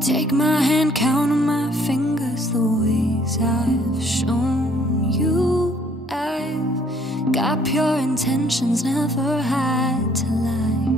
Take my hand, count on my fingers the ways I've shown you. I've got pure intentions, never had to lie.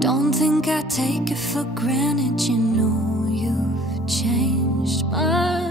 Don't think I take it for granted, you know you've changed my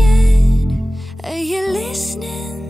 scared. Are you listening?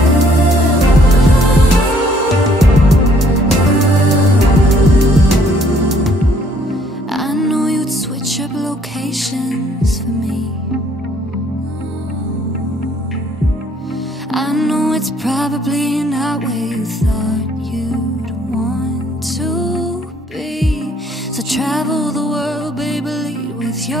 It's probably not where you thought you'd want to be. So travel the world, baby, lead with your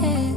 head.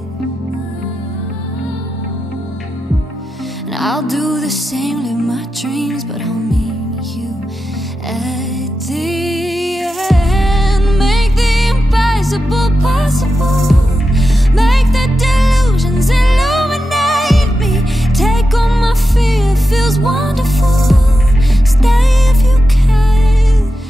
And I'll do the same, live my dreams, but I'll meet you